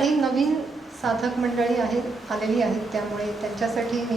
काही नवीन साधक मंडळी आहेत आलेली आहेत त्यामुळे त्यांच्यासाठी मी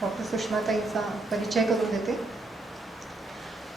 डॉक्टर सुषमाताईंचा परिचय करून देते.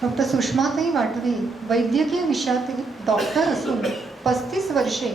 डॉक्टर सुषमाताई वाटवी वैद्यकीय विषयातील डॉक्टर असून पस्तीस वर्षे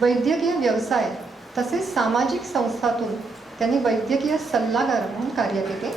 वैद्यकीय व्यवसाय तसेच सामाजिक संस्थातून त्यांनी वैद्यकीय सल्लागार म्हणून कार्य केले.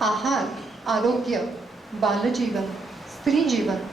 आहार आरोग्य बालजीवन स्त्रीजीवन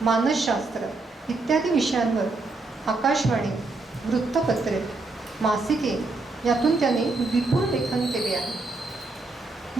मानसशास्त्र इत्यादी विषयांवर आकाशवाणी वृत्तपत्रे मासिके यातून त्याने विपुल लेखन केले आहे.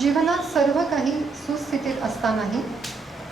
जीवनात सर्व काही सुस्थितीत असतानाही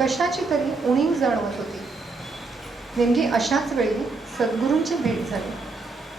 कशाची तरी उणीव जाणवत होती. नेमकी अशाच वेळी सद्गुरूंची भेट झाली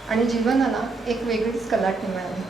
आणि जीवनाला एक वेगळीच कलाटणी मिळाली.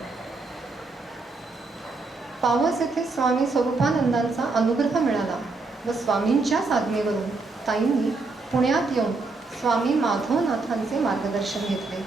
पावस येथे स्वामी स्वरूपानंदांचा अनुग्रह मिळाला व स्वामींच्या साधनेवरून ताईंनी पुण्यात येऊन स्वामी माधवनाथांचे मार्गदर्शन घेतले.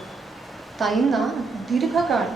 ताईंना दीर्घकाळ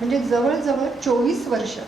म्हणजे जवळजवळ चोवीस वर्ष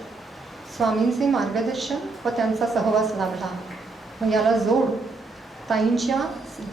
स्वामींचे मार्गदर्शन व त्यांचा सहवास लाभला. व याला जोड ताईंच्या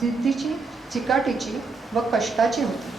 जिद्दीची चिकाटीची व कष्टाची होती.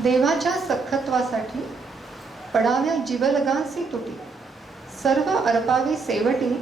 देवाच्या सखत्वासाठी पडाव्या जीवलगांसी तुटी सर्व अर्पावी सेवटी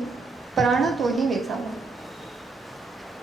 प्राण तोही वेचावा.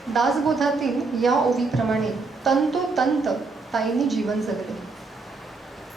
दासबोधातील या ओवीप्रमाणे तंतोतंत ताईंनी जीवन जगले.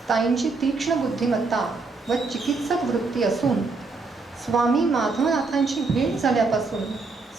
ताईंची तीक्ष्ण बुद्धिमत्ता व चिकित्सक वृत्ती असून स्वामी माधवनाथांची भेट झाल्यापासून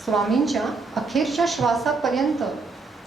स्वामींच्या अखेरच्या श्वासापर्यंत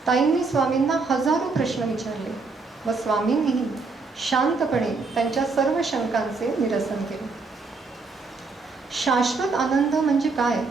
ताईंनी स्वामींना हजारो प्रश्न विचारले व स्वामींनीही शांतपणे त्यांच्या सर्व शंकांचे निरसन केले. शाश्वत आनंद म्हणजे काय?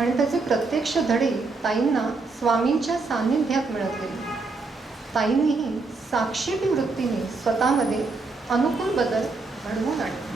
आणि त्याचे प्रत्यक्ष धडे ताईंना स्वामींच्या सान्निध्यात मिळत गेले. ताईंनीही साक्षेपी वृत्तीने स्वतःमध्ये अनुकूल बदल घडवून आणले.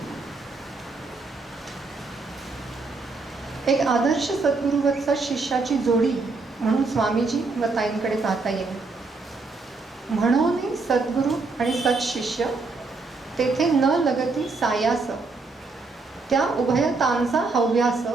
एक आदर्श सद्गुरूवरचा शिष्याची जोडी म्हणून स्वामीजी व ताईंकडे पाहता येईल. म्हणून सद्गुरू आणि सत्शिष्य तेथे न लगती सायास त्या उभयतांचा हव्यास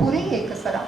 पुरे एकसरा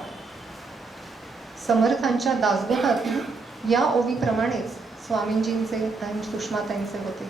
समर्थांच्या दासबोधातील या ओवीप्रमाणेच स्वामींजींचे आणि सुषमाताईंचे होते.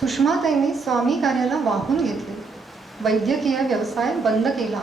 सुषमाताईंनी स्वामी कार्याला वाहून घेतले. वैद्यकीय व्यवसाय बंद केला.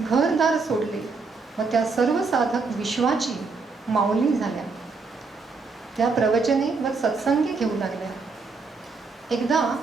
घरदार सोडले व त्या सर्व साधक विश्वाची माऊली झाल्या. त्या प्रवचने व सत्संगी घेऊ लागल्या. एकदा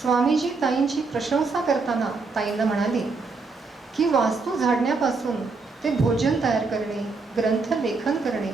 स्वामीजी ताईंची प्रशंसा करताना ताईंना म्हणाले की वास्तू झाडण्यापासून ते भोजन तयार करणे ग्रंथ लेखन करणे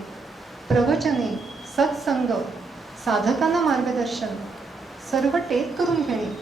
प्रवचने सत्संग साधकांना मार्गदर्शन सर्व टेक करून घेणे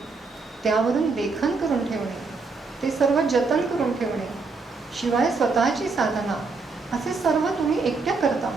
त्यावरून लेखन करून ठेवणे ते सर्व जतन करून ठेवणे शिवाय स्वतःची साधना असे सर्व तुम्ही एकट्या करता.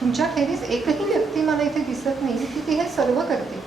तुमच्या खेरीज एकही व्यक्ती मला इथे दिसत नाही की ती हे सर्व करते.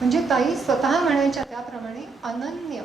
म्हणजे ताई स्वतः म्हणायच्या त्याप्रमाणे अनन्य.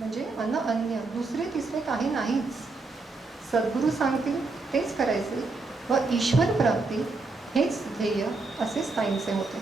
म्हणजे अन अन्य दुसरे तिसरे काही नाहीच. सद्गुरू सांगतील तेच करायचे व ईश्वर प्राप्ती हेच ध्येय असे ताईंचे होते.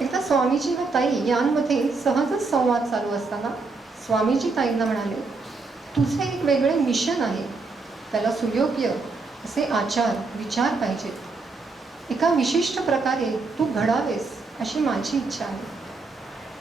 एकदा स्वामीजी व ताई यांमध्ये सहजच संवाद चालू असताना स्वामीजी ताईंना म्हणाले तुझे एक वेगळे मिशन आहे. त्याला सुयोग्य असे आचार विचार पाहिजेत. एका विशिष्ट प्रकारे तू घडावेस अशी माझी इच्छा आहे.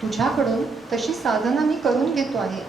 तुझ्याकडून तशी साधना मी करून घेतो आहे.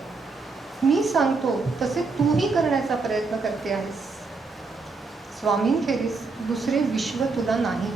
मी सांगतो तसे तूही करण्याचा प्रयत्न करते आहेस. स्वामींखेरीस दुसरे विश्व तुला नाही.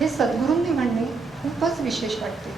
हे सद्गुरूंनी म्हणणे खूपच विशेष वाटते.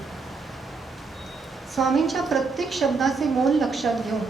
स्वामींच्या प्रत्येक शब्दाचे मोल लक्षात घेऊन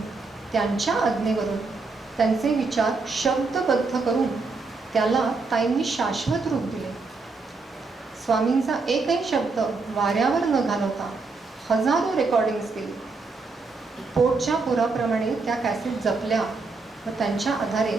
त्यांच्या आज्ञेवरून त्यांचे विचार शब्दबद्ध करून त्याला ताईंनी शाश्वत रूप दिले. स्वामींचा एकही शब्द वाऱ्यावर न घालवता हजारो रेकॉर्डिंग्स केली. पोटच्या पुराप्रमाणे त्या कॅसेट जपल्या व त्यांच्या आधारे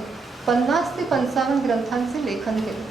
पन्नास ते पंचावन्न ग्रंथांचे लेखन केले.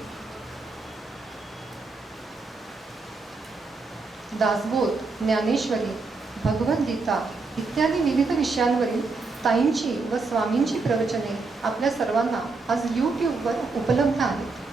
दासबोध ज्ञानेश्वरी भगवद्गीता इत्यादी विविध विषयांवरील ताईंची व स्वामींची प्रवचने आपल्या सर्वांना आज यूट्यूबवर उपलब्ध आहेत.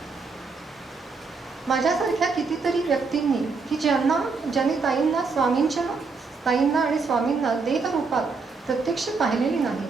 माझ्यासारख्या कितीतरी व्यक्तींनी की ज्यांना ज्यांनी ताईंना स्वामींच्या ताईंना आणि स्वामींना देहरूपात प्रत्यक्ष पाहिलेली नाही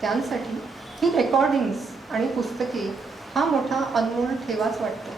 त्यांसाठी ही रेकॉर्डिंग्स आणि पुस्तके हा मोठा अनमोल ठेवाच वाटतो.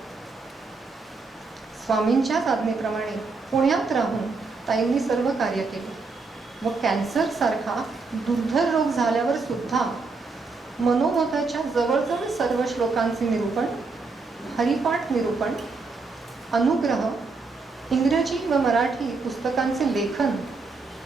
स्वामींच्या साधनेप्रमाणे पुण्यात राहून ताईंनी सर्व कार्य केले. व कॅन्सरसारखा दुर्धर रोग झाल्यावर सुद्धा मनोमताच्या जवळजवळ सर्व श्लोकांचे निरूपण हरिपाठ निरूपण अनुग्रह इंग्रजी व मराठी पुस्तकांचे लेखन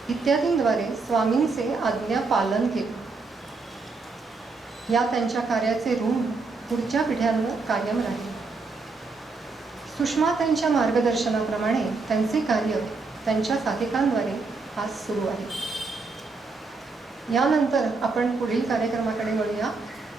इत्यादींद्वारे स्वामींचे आज्ञा पालन केले. या त्यांच्या कार्याचे ऋण पुढच्या पिढ्यांवर कायम राहील. सुषमा त्यांच्या मार्गदर्शनाप्रमाणे त्यांचे कार्य त्यांच्या साधिकांद्वारे आज सुरू आहे. यानंतर आपण पुढील कार्यक्रमाकडे वळूया.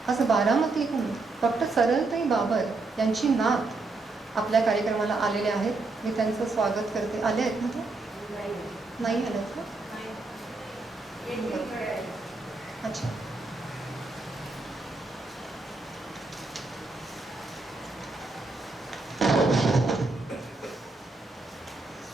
आज बारामतीहून डॉक्टर सरलताई बाबर यांची नात आपल्या कार्यक्रमाला आलेले आहेत. मी त्यांचं स्वागत करते. आले आहेत ना ते? नाही आले का? अच्छा.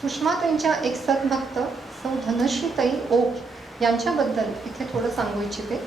सुषमा त्यांच्या एक सद्भक्त सौ धनश्रीताई ओक यांच्याबद्दल इथे थोडं सांगू इच्छिते.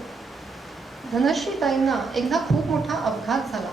धनश्रीताईंना एकदा खूप मोठा अपघात झाला.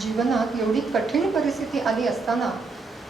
जीवनात एवढी कठीण परिस्थिती आली असताना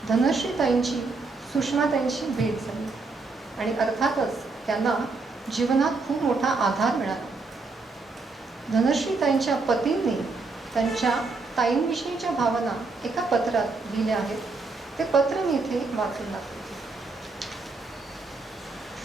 धनश्रीताईंची सुषमाताईंची भेट झाली. आणि अर्थातच त्यांना जीवनात खूप मोठा आधार मिळाला. धनश्रीताईंच्या पतींनी त्यांच्या ताईंविषयीच्या भावना एका पत्रात लिहिल्या आहेत. ते पत्र मी इथे वाचून दाखवते.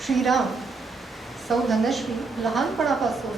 श्रीराम सौ धनश्री लहानपणापासून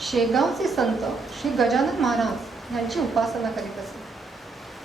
शेगावचे संत श्री गजानन महाराज यांची उपासना करीत असे.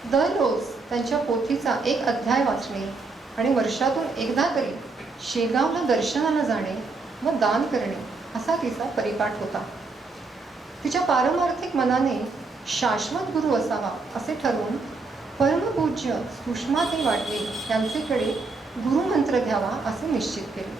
दररोज त्यांच्या पोथीचा एक अध्याय वाचणे आणि वर्षातून एकदा तरी शेगावला दर्शनाला जाणे व दान करणे असा तिचा परिपाठ होता. तिच्या पारमार्थिक मनाने शाश्वत गुरु असावा असे ठरवून परमपूज्य सुषमाते वाटवे यांचेकडे गुरुमंत्र घ्यावा असे निश्चित केले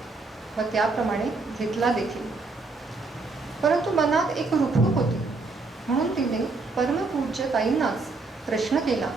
व त्याप्रमाणे घेतला देखील. परंतु मनात एक रुखरुख होती. म्हणून तिने परमपूज्य ताईंनाच प्रश्न केला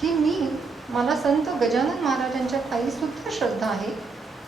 की मी मला संत गजानन महाराजांच्या ताईसुद्धा श्रद्धा आहे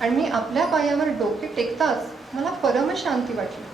आणि मी आपल्या पायावर डोके टेकताच मला परमशांती वाटली.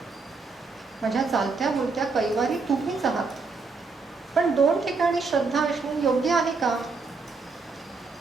माझ्या चालत्या बोलत्या कैवारी तुम्हीच आहात पण दोन ठिकाणी श्रद्धा असणे योग्य आहे का?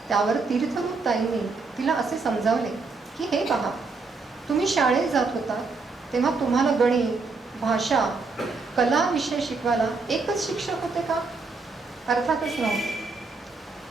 त्यावर तीर्थरूप ताईंनी तिला असे समजावले की हे पहा तुम्ही शाळेत जात होता तेव्हा तुम्हाला गणित भाषा कला विषय शिकवायला एकच शिक्षक होते का? अर्थातच नव्हते.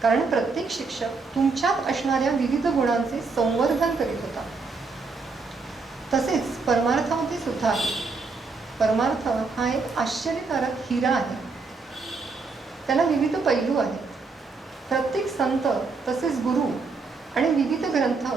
कारण प्रत्येक शिक्षक तुमच्यात असणाऱ्या विविध गुणांचे संवर्धन करीत होता. तसेच परमार्थामध्ये सुद्धा आहे. परमार्थ हा एक आश्चर्यकारक हिरा आहे. त्याला विविध पैलू आहेत. प्रत्येक संत तसेच गुरु आणि विविध ग्रंथ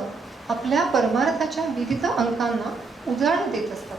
आपल्या परमार्थाच्या विविध अंकांना उजाळा देत असतात.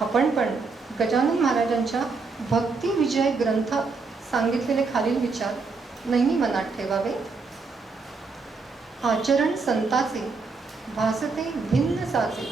आपण पण गजानन महाराजांच्या भक्ती विजय ग्रंथात सांगितलेले खालील विचार नेहमी मनात ठेवावे. आचरण संताचे भासते भिन्न साचे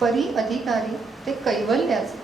परी अधिकारी ते कैवल्याचे.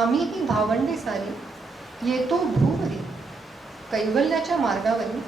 आम्ही ही भावंडे सारी येतो भूवरी कैवल्याच्या मार्गावरील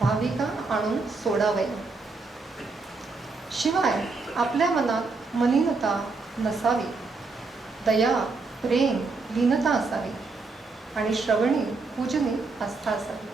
भाविका आणून सोडावे. शिवाय आपल्या मनात मलिनता नसावी. दया प्रेम लीनता असावी आणि श्रवणी पूजनी आस्था असावी.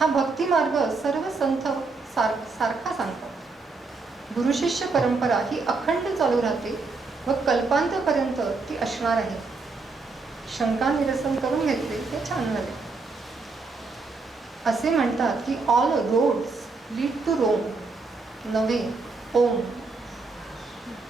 हा भक्ती मार्ग सर्व संत सार सारखा सांगतात. गुरुशिष्य परंपरा ही अखंड चालू राहते व कल्पांतपर्यंत ती असणार आहे. शंका निरसन करून घेतले हे छान झाले. असे म्हणतात की all roads lead to Rome नव्हे ओम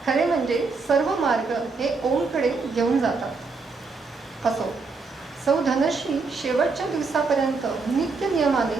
खरे म्हणजे सर्व मार्ग हे ओमकडे घेऊन जातात. असो सौ धनश्री शेवटच्या दिवसापर्यंत नित्य नियमाने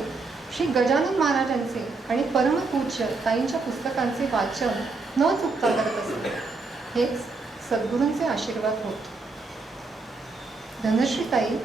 श्री गजानन महाराजांचे आणि परमपूज्य ताईंच्या पुस्तकांचे वाचन न चुकता करत असे हेच सद्गुरूंचे आशीर्वाद होत. धनश्रीताई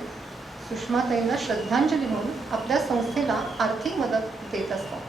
सुषमाताईंना श्रद्धांजली म्हणून आपल्या संस्थेला आर्थिक मदत देत असतात.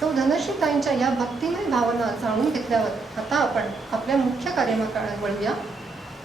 सौ धनश्रीताईंच्या या भक्तिमय भावना जाणून घेतल्यावर आता आपण आपल्या मुख्य कार्यक्रमाकडे वळूया.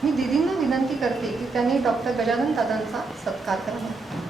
मी दिदींना विनंती करते की त्यांनी डॉक्टर गजानन दादांचा सत्कार करावा.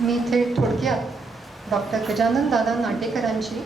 मी इथे थोडक्यात डॉक्टर गजानन दादा नाटेकरांची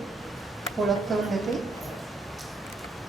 ओळख करून देते.